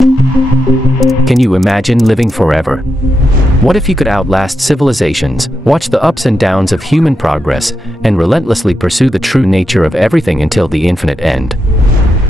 Can you imagine living forever? What if you could outlast civilizations, watch the ups and downs of human progress, and relentlessly pursue the true nature of everything until the infinite end?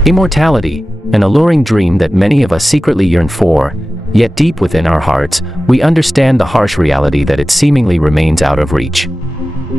Immortality, an alluring dream that many of us secretly yearn for, yet deep within our hearts, we understand the harsh reality that it seemingly remains out of reach.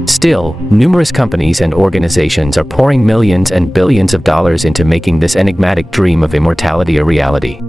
Still, numerous companies and organizations are pouring millions and billions of dollars into making this enigmatic dream of immortality a reality.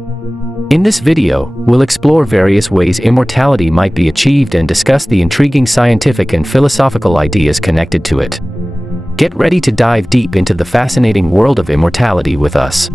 In this video, we'll explore various ways immortality might be achieved and discuss the intriguing scientific and philosophical ideas connected to it. Get ready to dive deep into the fascinating world of immortality with us.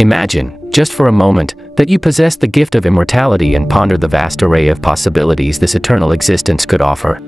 Imagine, just for a moment, that you possess the gift of immortality and ponder the vast array of possibilities this eternal existence could offer.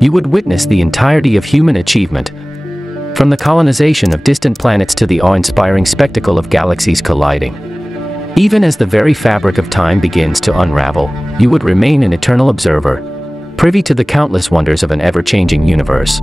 You would witness the entirety of human achievement, from the colonization of distant planets to the awe-inspiring spectacle of galaxies colliding. Even as the very fabric of time begins to unravel, you would remain an eternal observer, privy to the countless wonders of an ever-changing universe.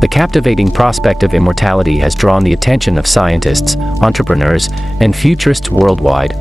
The captivating prospect of immortality has drawn the attention of scientists, entrepreneurs, and futurists worldwide,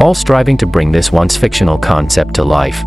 all striving to bring this once fictional concept to life.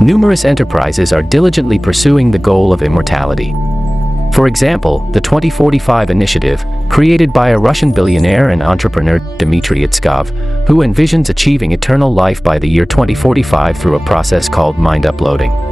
Numerous enterprises are diligently pursuing the goal of immortality. For example, the 2045 initiative, created by a Russian billionaire and entrepreneur Dmitry Itskov, who envisions achieving eternal life by the year 2045 through a process called mind uploading.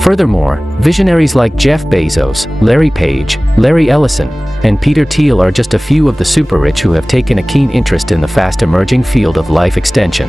Furthermore, visionaries like Jeff Bezos, Larry Page, Larry Ellison, and Peter Thiel are just a few of the super-rich who have taken a keen interest in the fast-emerging field of life extension.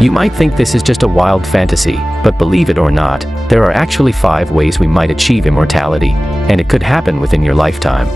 You might think this is just a wild fantasy, but believe it or not, there are actually five ways we might achieve immortality, and it could happen within your lifetime.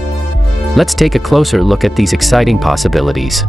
Let's take a closer look at these exciting possibilities.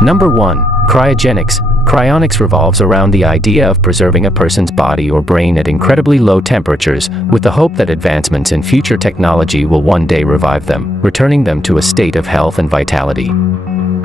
Number 1. Cryogenics, Cryonics revolves around the idea of preserving a person's body or brain at incredibly low temperatures, with the hope that advancements in future technology will one day revive them, returning them to a state of health and vitality.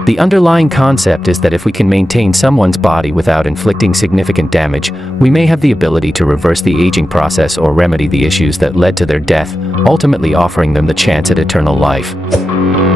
The underlying concept is that if we can maintain someone's body without inflicting significant damage, we may have the ability to reverse the aging process or remedy the issues that led to their death, ultimately offering them the chance at eternal life.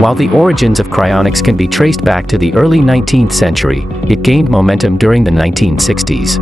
While the origins of cryonics can be traced back to the early 19th century, it gained momentum during the 1960s.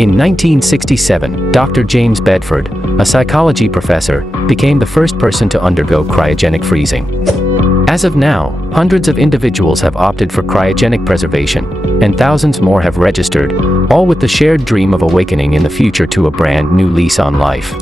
In 1967, Dr. James Bedford, a psychology professor, became the first person to undergo cryogenic freezing. As of now, hundreds of individuals have opted for cryogenic preservation, and thousands more have registered, all with the shared dream of awakening in the future to a brand new lease on life.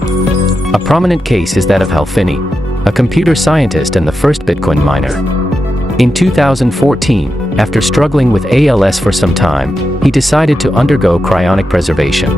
A prominent case is that of Hal Finney, a computer scientist and the first Bitcoin miner. In 2014, after struggling with ALS for some time, he decided to undergo cryonic preservation.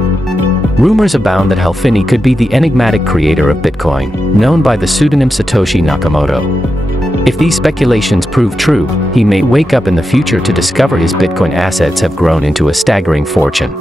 Rumors abound that Hal Finney could be the enigmatic creator of Bitcoin, known by the pseudonym Satoshi Nakamoto. If these speculations prove true, he may wake up in the future to discover his Bitcoin assets have grown into a staggering fortune.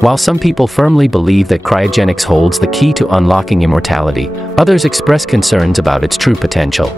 While some people firmly believe that cryogenics holds the key to unlocking immortality, others express concerns about its true potential.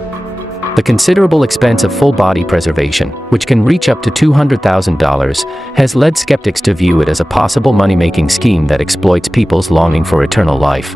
The considerable expense of full-body preservation, which can reach up to $200,000, has led skeptics to view it as a possible money-making scheme that exploits people's longing for eternal life.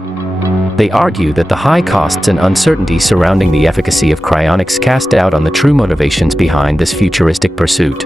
They argue that the high costs and uncertainty surrounding the efficacy of cryonics cast doubt on the true motivations behind this futuristic pursuit.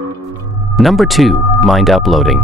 Number 2. Mind Uploading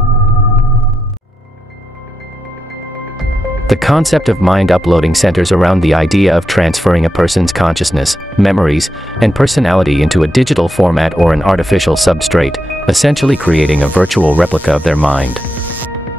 The concept of mind uploading centers around the idea of transferring a person's consciousness, memories, and personality into a digital format or an artificial substrate, essentially creating a virtual replica of their mind.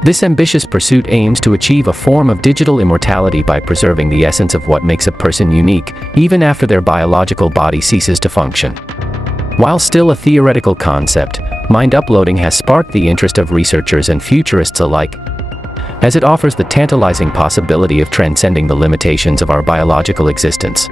This ambitious pursuit aims to achieve a form of digital immortality by preserving the essence of what makes a person unique, even after their biological body ceases to function. While still a theoretical concept, mind uploading has sparked the interest of researchers and futurists alike, as it offers the tantalizing possibility of transcending the limitations of our biological existence.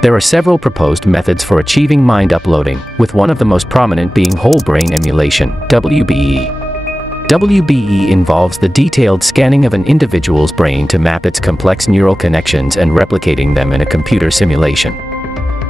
There are several proposed methods for achieving mind uploading, with one of the most prominent being whole brain emulation, WBE. WBE involves the detailed scanning of an individual's brain to map its complex neural connections and replicating them in a computer simulation.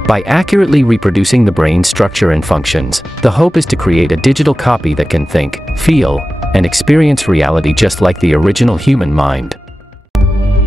By accurately reproducing the brain's structure and functions, the hope is to create a digital copy that can think, feel, and experience reality just like the original human mind.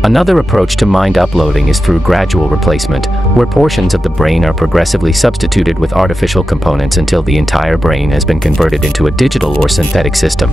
Another approach to mind uploading is through gradual replacement, where portions of the brain are progressively substituted with artificial components until the entire brain has been converted into a digital or synthetic system.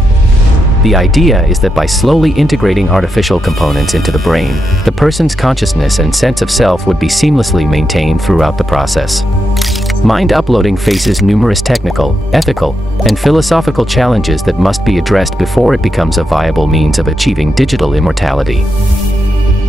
The idea is that by slowly integrating artificial components into the brain, the person's consciousness and sense of self would be seamlessly maintained throughout the process. Mind uploading faces numerous technical, ethical, and philosophical challenges that must be addressed before it becomes a viable means of achieving digital immortality.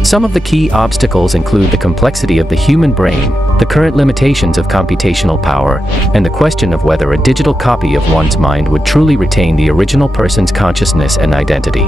Some of the key obstacles include the complexity of the human brain, the current limitations of computational power, and the question of whether a digital copy of one's mind would truly retain the original person's consciousness and identity.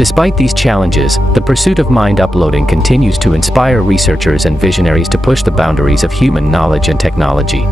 Despite these challenges, the pursuit of mind uploading continues to inspire researchers and visionaries to push the boundaries of human knowledge and technology.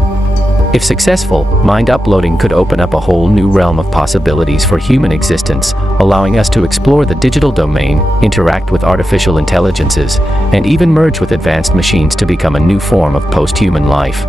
If successful, mind uploading could open up a whole new realm of possibilities for human existence, allowing us to explore the digital domain, interact with artificial intelligences, and even merge with advanced machines to become a new form of post-human life.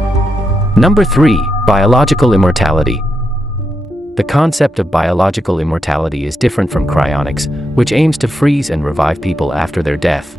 Number 3. Biological Immortality The concept of biological immortality is different from cryonics, which aims to freeze and revive people after their death.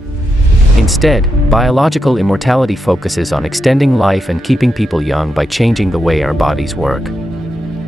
Instead, biological immortality focuses on extending life and keeping people young by changing the way our bodies work.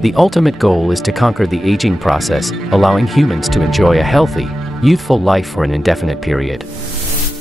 The ultimate goal is to conquer the aging process, allowing humans to enjoy a healthy, youthful life for an indefinite period.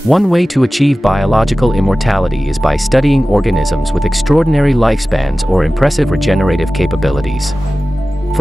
One way to achieve biological immortality is by studying organisms with extraordinary lifespans or impressive regenerative capabilities.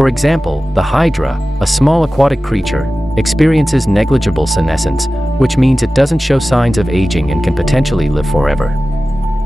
For example, the hydra, a small aquatic creature, experiences negligible senescence, which means it doesn't show signs of aging and can potentially live forever.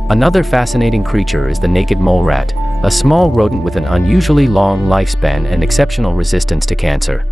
Another fascinating creature is the naked mole rat, a small rodent with an unusually long lifespan and exceptional resistance to cancer.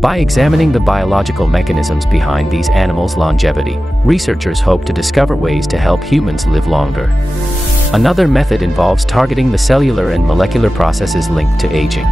By examining the biological mechanisms behind these animals' longevity, researchers hope to discover ways to help humans live longer. Another method involves targeting the cellular and molecular processes linked to aging.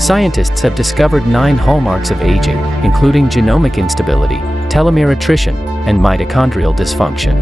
Scientists have discovered nine hallmarks of aging, including genomic instability, telomere attrition, and mitochondrial dysfunction.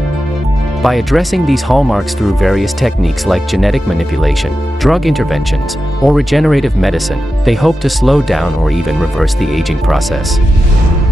By addressing these hallmarks through various techniques like genetic manipulation, drug interventions, or regenerative medicine, they hope to slow down or even reverse the aging process.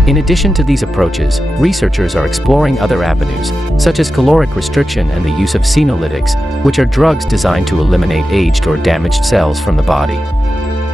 In addition to these approaches, researchers are exploring other avenues, such as caloric restriction and the use of senolytics, which are drugs designed to eliminate aged or damaged cells from the body.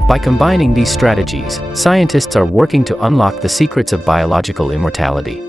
By combining these strategies, scientists are working to unlock the secrets of biological immortality.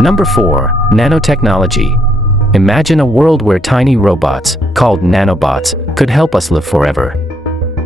Number 4. Nanotechnology. Imagine a world where tiny robots, called nanobots, could help us live forever.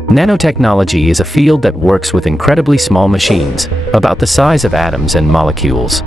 Nanotechnology is a field that works with incredibly small machines, about the size of atoms and molecules.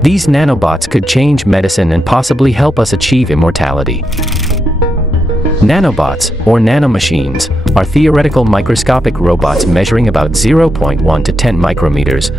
These nanobots could change medicine and possibly help us achieve immortality. Nanobots, or nanomachines, are theoretical microscopic robots measuring about 0.1 to 10 micrometers,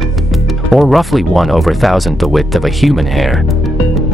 or roughly 1 over thousandth the width of a human hair.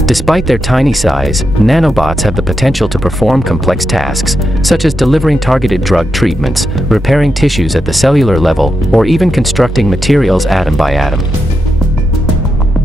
Despite their tiny size, nanobots have the potential to perform complex tasks, such as delivering targeted drug treatments, repairing tissues at the cellular level, or even constructing materials atom by atom.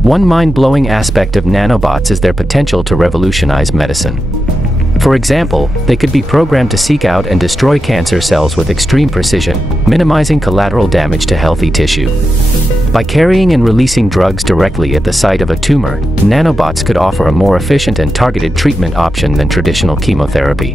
One mind-blowing aspect of nanobots is their potential to revolutionize medicine. For example, they could be programmed to seek out and destroy cancer cells with extreme precision, minimizing collateral damage to healthy tissue. By carrying and releasing drugs directly at the site of a tumor, nanobots could offer a more efficient and targeted treatment option than traditional chemotherapy.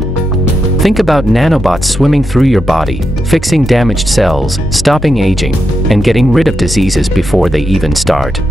Think about nanobots swimming through your body, fixing damaged cells, stopping aging, and getting rid of diseases before they even start.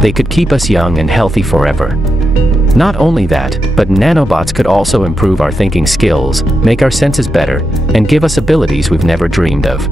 They could keep us young and healthy forever. Not only that, but nanobots could also improve our thinking skills, make our senses better, and give us abilities we've never dreamed of.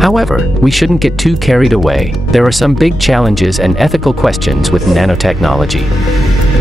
However, we shouldn't get too carried away. There are some big challenges and ethical questions with nanotechnology.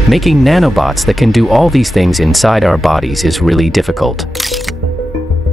Making nanobots that can do all these things inside our bodies is really difficult.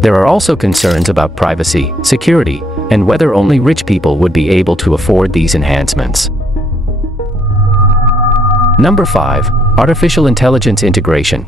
There are also concerns about privacy, security, and whether only rich people would be able to afford these enhancements. Number 5. Artificial Intelligence Integration.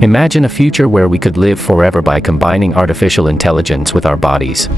Imagine a future where we could live forever by combining artificial intelligence with our bodies.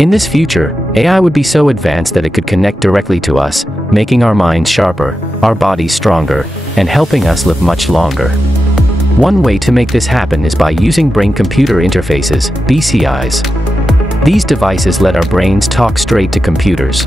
In this future, AI would be so advanced that it could connect directly to us, making our minds sharper, our bodies stronger, and helping us live much longer. One way to make this happen is by using brain-computer interfaces, BCIs. These devices let our brains talk straight to computers.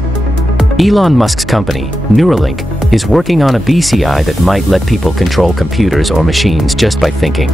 Elon Musk's company, Neuralink, is working on a BCI that might let people control computers or machines just by thinking.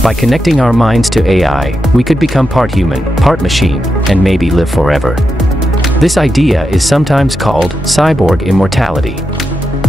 By connecting our minds to AI, we could become part human, part machine, and maybe live forever. This idea is sometimes called cyborg immortality.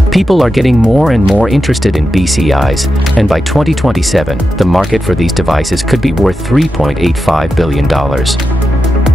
People are getting more and more interested in BCIs, and by 2027, the market for these devices could be worth $3.85 billion.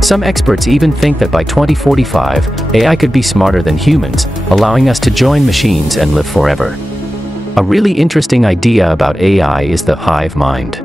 Some experts even think that by 2045, AI could be smarter than humans, allowing us to join machines and live forever. A really interesting idea about AI is the hive mind.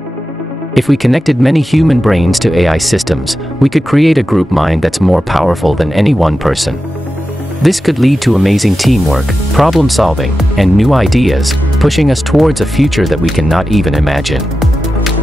If we connected many human brains to AI systems, we could create a group mind that's more powerful than any one person. This could lead to amazing teamwork, problem solving, and new ideas, pushing us towards a future that we cannot even imagine.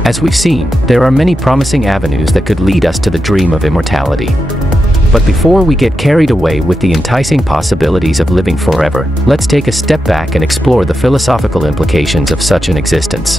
As we've seen, there are many promising avenues that could lead us to the dream of immortality. But before we get carried away with the enticing possibilities of living forever, let's take a step back and explore the philosophical implications of such an existence.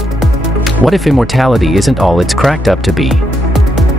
What if immortality isn't all it's cracked up to be?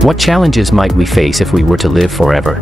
What challenges might we face if we were to live forever?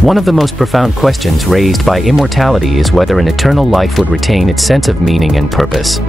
One of the most profound questions raised by immortality is whether an eternal life would retain its sense of meaning and purpose.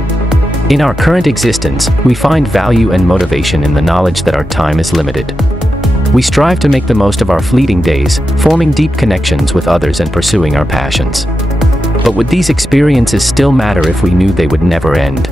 In our current existence, we find value and motivation in the knowledge that our time is limited. We strive to make the most of our fleeting days, forming deep connections with others and pursuing our passions. But would these experiences still matter if we knew they would never end?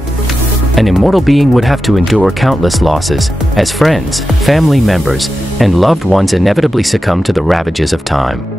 an immortal being would have to endure countless losses, as friends, family members, and loved ones inevitably succumb to the ravages of time.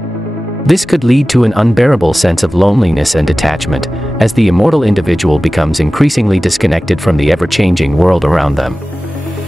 This could lead to an unbearable sense of loneliness and detachment, as the immortal individual becomes increasingly disconnected from the ever-changing world around them.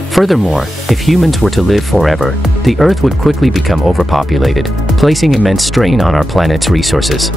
Furthermore, if humans were to live forever, the Earth would quickly become overpopulated, placing immense strain on our planet's resources.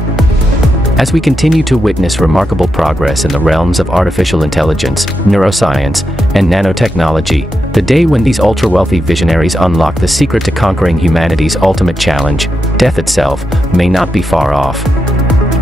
As we continue to witness remarkable progress in the realms of artificial intelligence, neuroscience, and nanotechnology, the day when these ultra-wealthy visionaries unlock the secret to conquering humanity's ultimate challenge, death itself, may not be far off.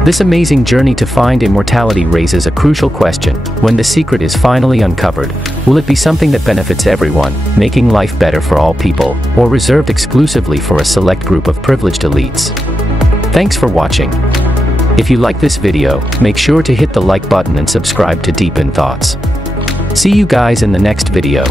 This amazing journey to find immortality raises a crucial question. When the secret is finally uncovered, will it be something that benefits everyone, making life better for all people, or reserved exclusively for a select group of privileged elites? Thanks for watching. If you like this video, make sure to hit the like button and subscribe to Deep in Thoughts. See you guys in the next video.